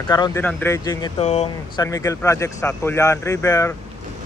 Nagkaroon din ng dredging itong San Miguel Project sa Tulyan River,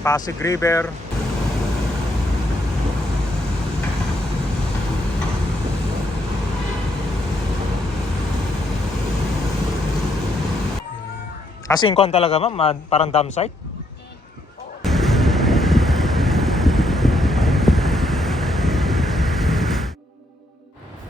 Pasig River. As in, kwan talaga ma'am, ah, parang dam site?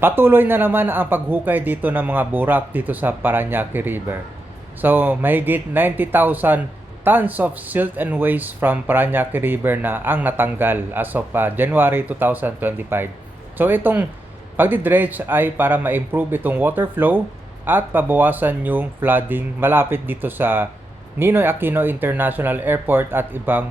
Patuloy na naman ang paghukay dito ng mga burak dito sa Paranaque River. So, mahigit 90,000 tons of silt and waste from Paranaque River na ang natanggal as of uh, January 2025. So, itong pagdidredge ay para ma-improve itong water flow at pabawasan yung flooding malapit dito sa Ninoy Aquino International Airport at ibang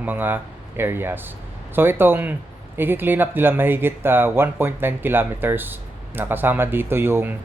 mga areas. So, itong i-clean up nila mahigit uh, 1.9 kilometers na kasama dito yung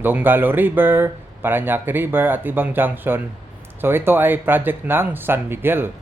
Donggalo River, Paranaque River at ibang junction. So ito ay project ng San Miguel.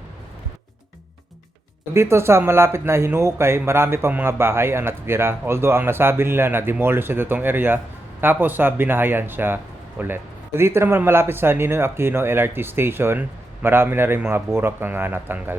Dito sa malapit na hinuhukay, marami pang mga bahay ang natitira. Although ang nasabi nila na demolish na itong area, tapos sa binahayan siya ulit. So, dito naman malapit sa Ninoy Aquino LRT Station, marami na rin mga burak ang ah, natanggal.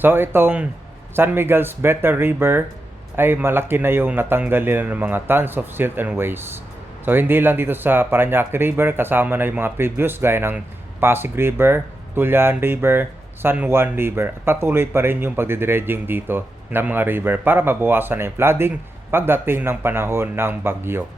So itong San Miguel's Better River ay malaki na yung natanggal nila ng mga tons of silt and waste. So hindi lang dito sa Paranaque River, kasama na yung mga previous gaya ng Pasig River, Tulyan River, San Juan River. At patuloy pa rin yung pagdidredging dito ng mga river para mabawasan na yung flooding pagdating ng panahon ng bagyo.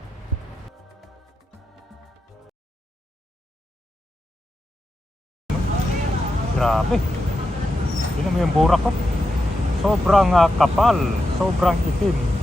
Grabe. Tingnan mo yung burak ko. Sobrang ah, kapal, sobrang itim.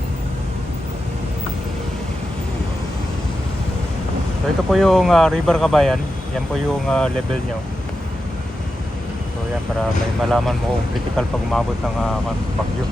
So ito po yung ah, River Kabayan. Yan po yung ah, level nyo. So yan para may malaman mo kung critical pag umabot ng. Yan.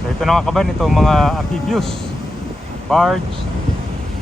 So ito na nga kabayan, ito mga amphibious, barge,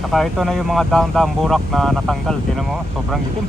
saka ito na yung mga daang-daang burak na natanggal. Tingnan mo, sobrang itim.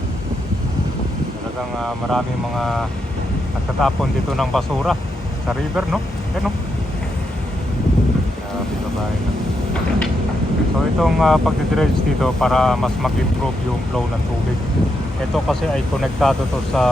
Talagang ah, marami mga nagtatapon dito ng basura sa river, no? Yan, no? Grabe babae na. So itong uh, pagdidredge dito para mas mag-improve yung flow ng tubig. Ito kasi ay konektado to sa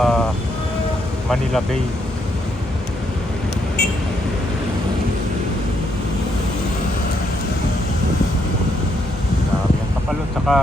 Manila Bay. Grabe ang kapal. Tsaka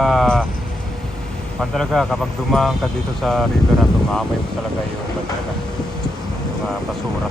Pan talaga kapag dumaan ka dito sa river na tumamay mo talaga yung pan talaga yung mga basura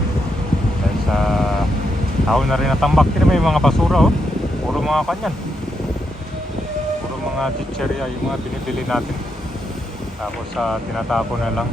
dahil sa tao na rin natambak din may mga basura oh puro mga kanyan mga chicheria yung mga binibili natin. Tapos sa tinatapon na lang.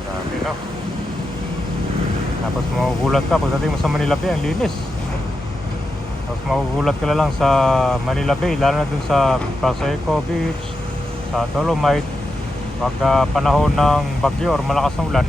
Grabe no? Tapos magugulat ka. Pagdating mo sa Manila Bay ang linis. Tapos magugulat ka lang sa Manila Bay, lalo na dun sa Paseco Beach, sa Dolomite. Pag ah, panahon ng bagyo or malakas na ulan,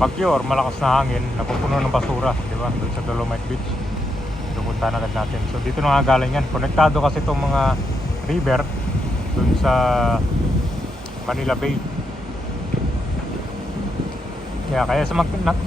bagyo or malakas na hangin, napupuno ng basura, di ba? Dun sa Dolomite Beach. Pupunta na agad natin. So dito na nga galing yan. Konektado kasi itong mga river dun sa Manila Bay. Kaya kaya sa mag na-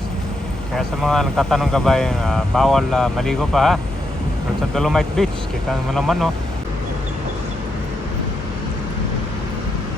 kaya sa mga nagtatanong kabayan, ah, bawal ah, maligo pa ha. Doon sa Dolomite Beach, kita mo naman no.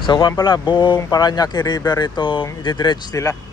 So kuwan pala, buong Paranaque River itong i-dredge nila.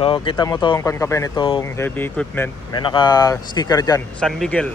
So kita mo tong kuwan kabayan itong heavy equipment. May naka-sticker dyan, San Miguel.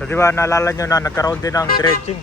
So di ba naalala nyo na nagkaroon din ng dredging.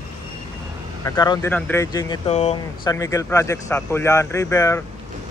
Nagkaroon din ng dredging itong San Miguel Project sa Tulyan River,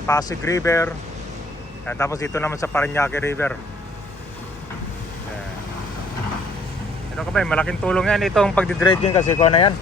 Pasig River, Ayan, tapos dito naman sa Paranaque River. Ito ka ba, malaking tulong yan. Itong pagdidredging kasi ko na yan.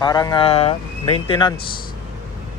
Parang ah, maintenance.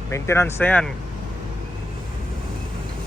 Maintenance na yan.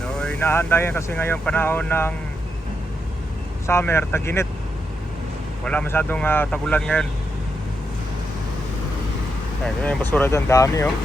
So, inahanda yan kasi ngayon panahon ng summer, taginit. Wala masyadong ah, tagulan ngayon. Ayan, yung basura dyan, dami oh.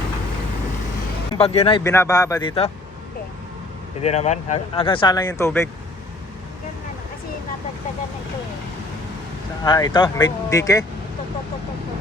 Yung bagyo na, binabaha ba dito? Hindi. Hindi naman. Ag- Hanggang saan lang yung tubig? Ano, kasi natagtagan na ito eh. Ah, ito, may Oo. dike. Ito, ito, ito, ito, ito.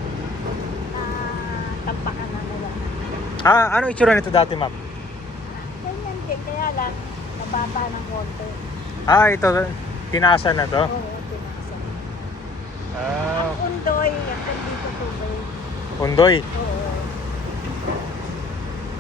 Ah, tampakan na nila. Ah, ano itsura nito dati, ma'am? Din, kaya lang, nababa ng konti. Ah, ito, tinaasa na to. Oo, pinasa. Ah, Undoy. Oo.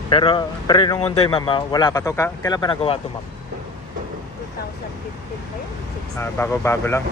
Pero, pero nung Undoy, ma'am, ah, wala pa to. Ka- kailan ba nagawa to, ma'am? 2015 pa yun. 16. Ah, bago-bago lang.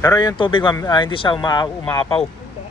Pero yung tubig, ma'am, ah, hindi siya uma umaapaw. Hindi.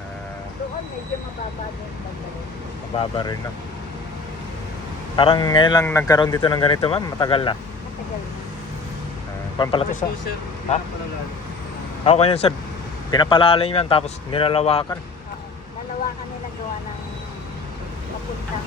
Ah, Doon medyo mababa na yung pagdating. mababa rin, no? Parang ngayon lang nagkaroon dito ng ganito, ma'am. Matagal na. Matagal na. Uh, kung pala to sa... Ha? Ako kanyan, sir. Pinapalalim yan, tapos nilalawakan. Oo. Dalawa kami nagawa ng papuntang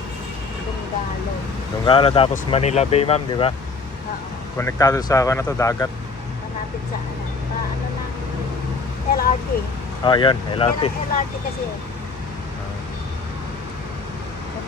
Dunggalo. Dunggala, tapos Manila Bay, ma'am, di ba? Oo. Konektado sa ano to, dagat. Malapit sa ano. Sa ano ng LRT. Oh, yun, LRT. Ang LRT kasi. Ah. Kung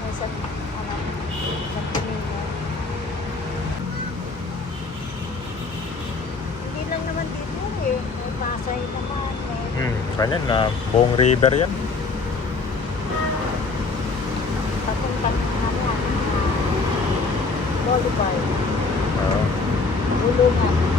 Hindi lang naman dito eh. May Pasay naman. May Hmm, na buong river yan. papuntang ano. ah, Boulevard. Oo. Bulungan.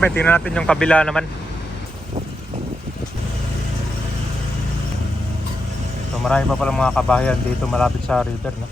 Nakakabit, tingnan natin yung kabila naman. So marami pa pala mga kabahayan dito malapit sa river, no?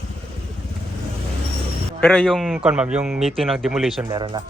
Pero yung, kon ma'am, yung meeting ng demolition meron na.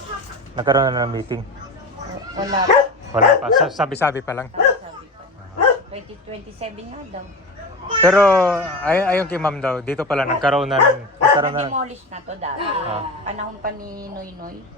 Nagkaroon na ng meeting. Wala. Wala pa. Sa- Sabi-sabi pa lang. Sabi pa. 2027 nga daw. Pero ay ayon kay ma'am daw, dito pala nagkaroon na ng nagkaroon na ng Na-demolish na to dati. Ah. Panahon pa ni Noy Noy.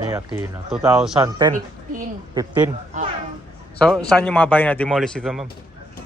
Ni Aquino. 2010, 15. 15. Oo. So, saan yung mga bahay na demolish ito, ma'am?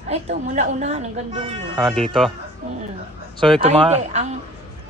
Ay, ito, mula unahan hanggang dulo. Ah, dito. Mm. So, ito Ay, mga... hindi. Ang,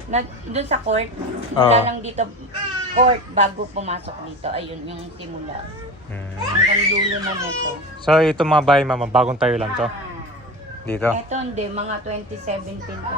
nag, dun sa court, Oo. mula lang dito, court, bago pumasok dito, ayun, yung simula. Hmm. Hanggang dulo na nito. So, ito mga bahay, ma'am, bagong tayo lang to. Dito. Ito, hindi, mga 2017 to mga.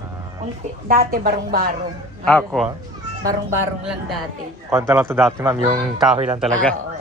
Ah, Unti, dati barong-barong. Ah, Ngayon, ako, ah. Barong-barong lang dati. Kwenta lang to dati, ma'am. Yung kahoy lang talaga. Oo.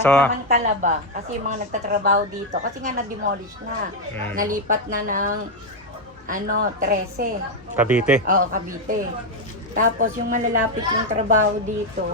So- Pansamantala ba? Kasi yung mga nagtatrabaho dito, kasi nga na-demolish na. Mm. Nalipat na ng ano, 13. Cavite. Oo, Cavite. Tapos yung malalapit yung trabaho dito,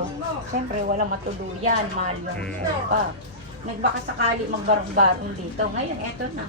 siyempre wala matuluyan, mahal yung Mm. pa. Nagbaka sakali magbarong-barong dito. Ngayon, eto na.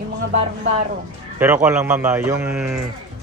Yung mga barong-barong. Pero ko lang, ma'am, ah, yung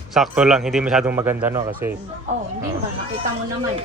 sakto lang, hindi masyadong maganda, no? Kasi, Oh, hindi ba? Makita mo naman.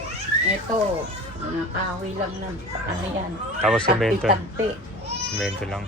Ito, mga kahoy lang na, ano yan. Tapos semento. Tagpi-tagpi. semento lang.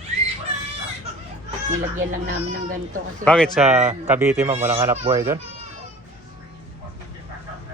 Nilagyan lang namin ng ganito kasi Bakit sa Cavite, ma'am, walang hanap buhay doon?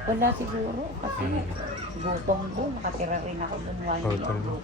wala siguro kasi gutom doon nakatira rin ako doon one year Gutom doon.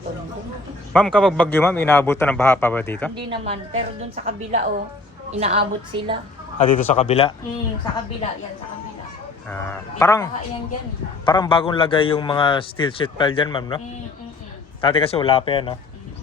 Ma'am, kapag bagyo, ma'am, inaabutan ng baha pa ba dito? hindi naman pero doon sa kabila oh inaabot sila Ah, dito sa kabila. mm, sa kabila yan sa kabila Ah, parang, Binabaha yan dyan eh. parang bagong lagay yung mga steel sheet pile dyan, ma'am, no? mm, mm, mm, Dati kasi wala pa yan, no? mm.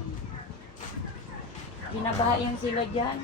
binabaha yan sila dyan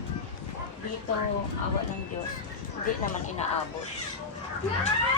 dito awa ng Diyos hindi naman inaabot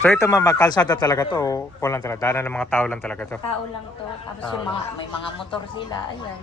So ito ma'am, kalsada talaga to o kulang talaga? Daanan ng mga tao lang talaga to? tao lang to tapos yung mga may mga motor sila ayan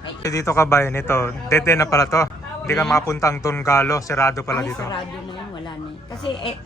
may So, dito ka ba ito? Dead end na pala to. Hindi ka makapuntang Tongalo, sarado pala Ay, dito. sa radyo na yan, wala na. eh. Kasi eh,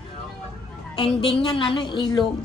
ending yan, ano, ilog.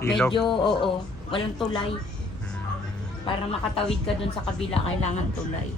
Ilog? Medyo, oo, walang tulay. Hmm. Para makatawid ka dun sa kabila, kailangan tulay.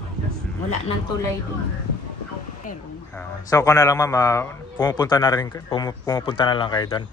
Wala nang tulay dun. Meron. Ah, so kung na lang ma'am, ah, pumupunta na rin, pumu- pumupunta na lang kayo doon.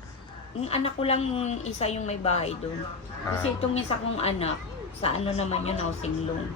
Yung anak ko lang isa yung may bahay dun. Kasi Ah. itong isa kong anak, sa ano naman yun, housing loan.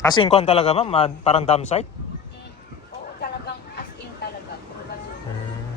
As in, kung talaga ma'am, ah, parang dam site? Oo, talagang as in talaga. Hmm.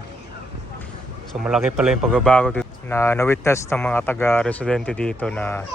So malaki pala yung pagbabago dito na na-witness ng mga taga-residente dito na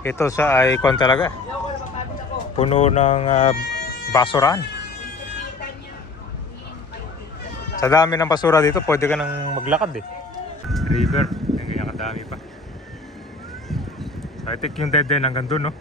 ito sa ay kung talaga puno ng ah, basurahan. Sa dami ng basura dito, pwede ka nang maglakad eh. River, ganyan kadami pa. So I think yung dead end hanggang dun, no?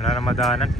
Wala na madaanan.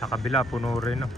Sa kabila, puno rin, no?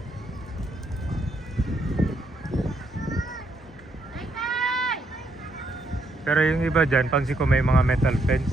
Pero yung iba dyan, pansin ko may mga metal fence.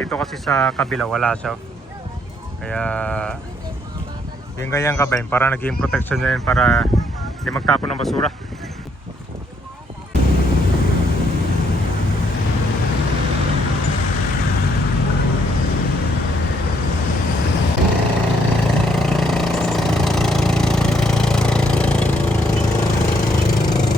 Dito kasi sa kabila wala siya. Kaya yung ganyan kabayin para naging protection niya yun para hindi magtapon ng basura.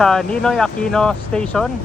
sa Ninoy Aquino Station.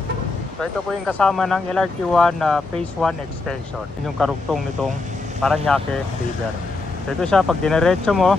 So ito po yung kasama ng LRT1 na Phase 1 extension. Yun yung karugtong nitong Paranaque River. So ito siya, pag dinerecho mo,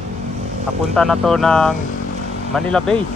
papunta na to ng Manila Bay.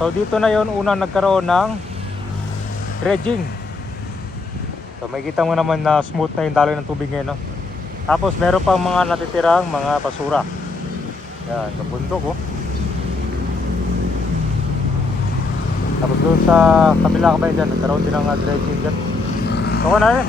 So dito na yon unang nagkaroon ng dredging. So makikita mo naman na smooth na yung daloy ng tubig ngayon. No? Tapos meron pang mga natitirang mga basura. Yan, sa oh. Tapos doon sa kabila ka ba dyan, nagkaroon din ng uh, dredging dyan. So na yun.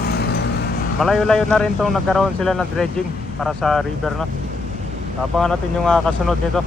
Malayo-layo na rin itong nagkaroon sila ng dredging para sa river na. Abangan natin yung uh, kasunod nito.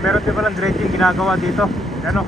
Meron din palang dredging ginagawa dito. Ano?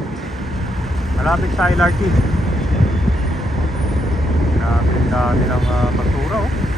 Malapit sa LRT. Grabe, dami ng uh, basura oh.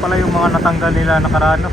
Pala yung mga natanggal nila nakaraan no.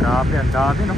Grabe, ang dami no.